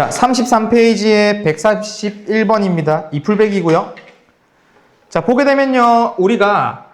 자, 33페이지에 141번입니다. 이 풀백이고요. 자, 보게 되면요. 우리가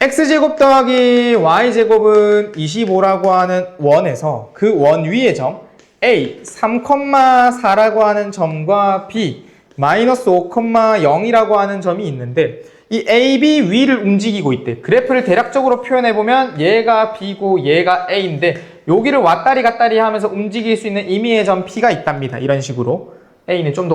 x제곱 더하기 y제곱은 25라고 하는 원에서 그 원 위의 점 a 3,4라고 하는 점과 b 마이너스 5,0이라고 하는 점이 있는데 이 a, b 위를 움직이고 있대. 그래프를 대략적으로 표현해 보면 얘가 b고 얘가 a인데 여기를 왔다리 갔다리 하면서 움직일 수 있는 임의의 점 p가 있답니다. 이런 식으로 a는 좀 더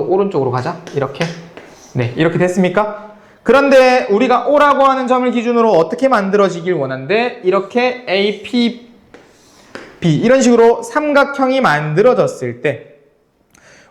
오른쪽으로 가자. 이렇게 네 이렇게 됐습니까? 그런데 우리가 O라고 하는 점을 기준으로 어떻게 만들어지길 원하는데 이렇게 A, P, B 이런 식으로 삼각형이 만들어졌을 때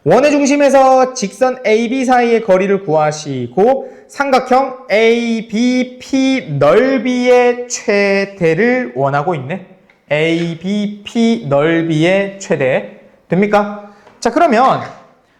원의 중심에서 직선 AB 사이의 거리를 구하시고 삼각형 A, B, P 넓이의 최대를 원하고 있네. A, B, P 넓이의 최대 됩니까? 자 그러면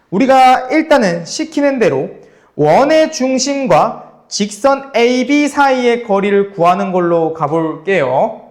우리가 일단은 시키는 대로 원의 중심과 직선 AB 사이의 거리를 구하는 걸로 가볼게요.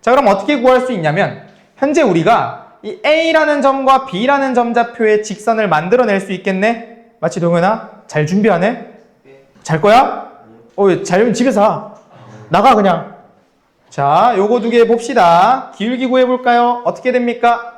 자, 그럼 어떻게 구할 수 있냐면, 현재 우리가 이 A라는 점과 B라는 점좌표의 직선을 만들어낼 수 있겠네? 마치 동현아, 잘 준비하네? 잘 거야? 어, 잘 집에서 하. 나가, 그냥. 자, 요거 두 개 봅시다. 기울기 구해볼까요? 어떻게 됩니까?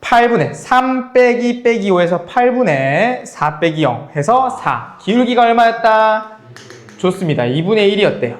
8분의 3 빼기 빼기 5에서 8분의 4 빼기 0 해서 4. 기울기가 얼마였다? 좋습니다. 2분의 1이었대요.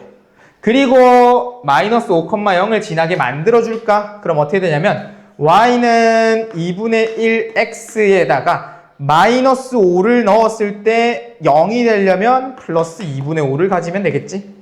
그리고 마이너스 5,0을 지나게 만들어줄까? 그럼 어떻게 되냐면 y는 2분의 1x에다가 마이너스 5를 넣었을 때 0이 되려면 플러스 2분의 5를 가지면 되겠지?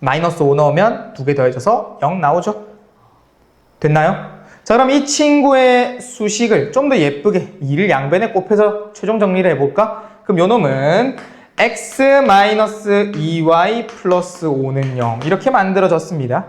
마이너스 5 넣으면 두 개 더해져서 0 나오죠? 됐나요? 자 그럼 이 친구의 수식을 좀 더 예쁘게 2를 양변에 곱해서 최종 정리를 해볼까? 그럼 요 놈은 x-2y 플러스 5는 0 이렇게 만들어졌습니다.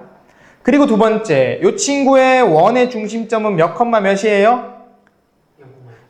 그리고 두 번째 요 친구의 원의 중심점은 몇 컴마 몇이에요?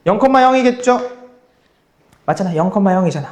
0,0이겠죠? 맞잖아 0,0이잖아.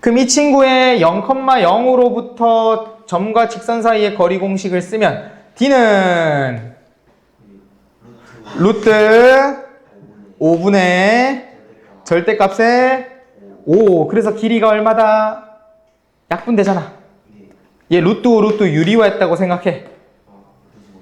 그럼 이 친구의 0,0으로부터 점과 직선 사이의 거리 공식을 쓰면 d는 루트 5분의 절대값의 5 그래서 길이가 얼마다? 약분 되잖아. 얘 루트 5 루트 유리화 했다고 생각해.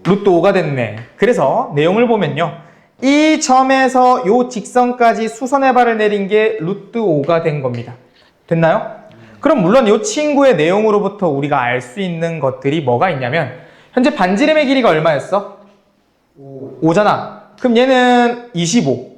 루트 5가 됐네. 그래서 내용을 보면요. 이 점에서 요 직선까지 수선의 발을 내린 게 루트 5가 된 겁니다. 됐나요? 그럼 물론 이 친구의 내용으로부터 우리가 알 수 있는 것들이 뭐가 있냐면 현재 반지름의 길이가 얼마였어? 5 잖아. 그럼 얘는 25.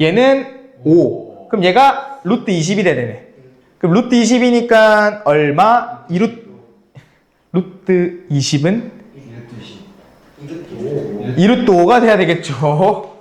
얘는 5. 그럼 얘가 루트 20이 되네. 그럼 루트 20이니까 얼마? 2루트, 루트 20은 2루트 5가 돼야 되겠죠.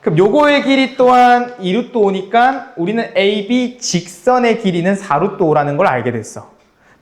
그럼 요거의 길이 또한 2루트 5니까 우리는 AB 직선의 길이는 4루트 5라는 걸 알게 됐어.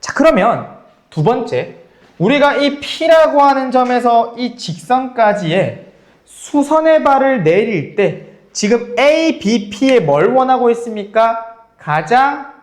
자, 그러면 두 번째. 우리가 이 P라고 하는 점에서 이 직선까지의 수선의 발을 내릴 때 지금 A, B, P에 뭘 원하고 있습니까? 가장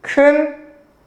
큰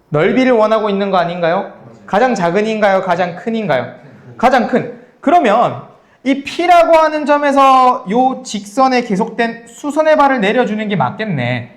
넓이를 원하고 있는 거 아닌가요? 가장 작은인가요? 가장 큰인가요? 가장 큰. 그러면 이 P라고 하는 점에서 요 직선에 계속된 수선의 발을 내려주는 게 맞겠네.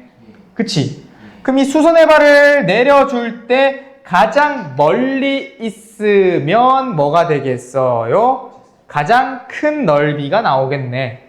그치? 그럼 이 수선의 발을 내려줄 때 가장 멀리 있으면 뭐가 되겠어요? 가장 큰 넓이가 나오겠네.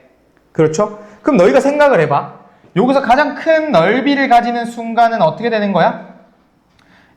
그렇죠? 그럼 너희가 생각을 해봐. 여기서 가장 큰 넓이를 가지는 순간은 어떻게 되는 거야?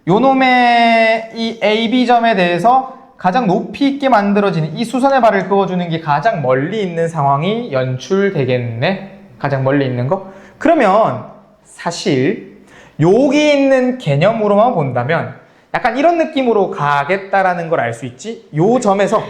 요 놈의 이 AB점에 대해서 가장 높이 있게 만들어지는 이 수선의 발을 그어주는 게 가장 멀리 있는 상황이 연출되겠네. 가장 멀리 있는 거. 그러면 사실 여기 있는 개념으로만 본다면 약간 이런 느낌으로 가겠다라는 걸 알 수 있지? 요 점에서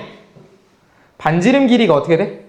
반지름 길이가 어떻게 돼?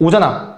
5잖아.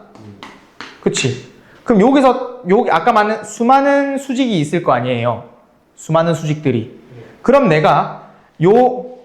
그치? 그럼 여기서 여기 아까 많은 수많은 수직이 있을 거 아니에요. 수많은 수직들이. 그럼 내가 요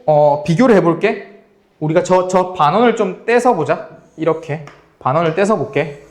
어, 비교를 해볼게. 우리가 저 저 반원을 좀 떼서 보자. 이렇게 반원을 떼서 볼게.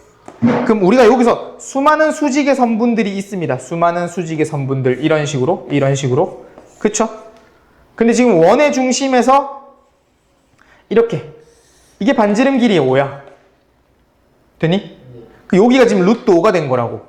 그럼 우리가 여기서 수많은 수직의 선분들이 있습니다. 수많은 수직의 선분들 이런 식으로 이런 식으로 그쵸? 근데 지금 원의 중심에서 이렇게 이게 반지름 길이의 5야. 되니? 그 여기가 지금 루트 5가 된 거라고.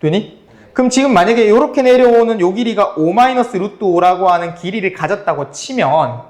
되니? 그럼 지금 만약에 이렇게 내려오는 요 길이가 5 마이너스 루트 5라고 하는 길이를 가졌다고 치면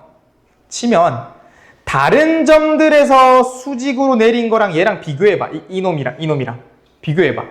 치면 다른 점들에서 수직으로 내린 거랑 얘랑 비교해봐. 이, 이놈이랑 이놈이랑 비교해봐.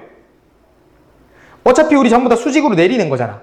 어차피 우리 전부 다 수직으로 내리는 거잖아.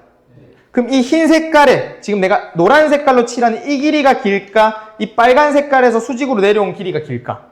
그럼 이 흰 색깔에 지금 내가 노란 색깔로 칠하는 이 길이가 길까? 이 빨간 색깔에서 수직으로 내려온 길이가 길까?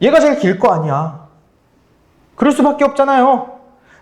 얘가 제일 길 거 아니야. 그럴 수밖에 없잖아요.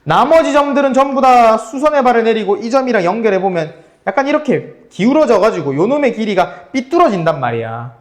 나머지 점들은 전부 다 수선의 발을 내리고 이 점이랑 연결해 보면 약간 이렇게 기울어져 가지고 요 놈의 길이가 삐뚤어진단 말이야.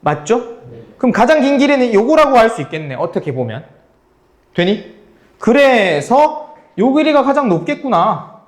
맞죠? 그럼 가장 긴 길이는 요거라고 할 수 있겠네. 어떻게 보면. 되니? 그래서 요 길이가 가장 높겠구나.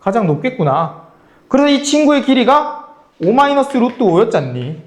가장 높겠구나. 그래서 이 친구의 길이가 5 마이너스 루트 5였잖니.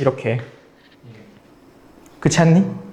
이렇게. 그렇지 않니?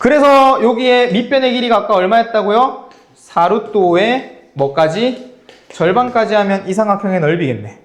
그래서 여기에 밑변의 길이가 아까 얼마였다고요? 4루트 5에 뭐까지? 절반까지 하면 이 삼각형의 넓이겠네.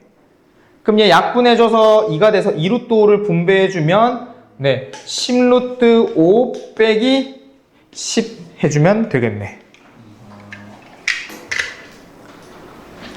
그럼 얘 약분해줘서 2가 돼서 2루트 5를 분배해주면 네 10루트 5 빼기 10 해주면 되겠네.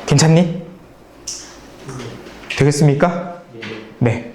괜찮니? 되겠습니까? 네.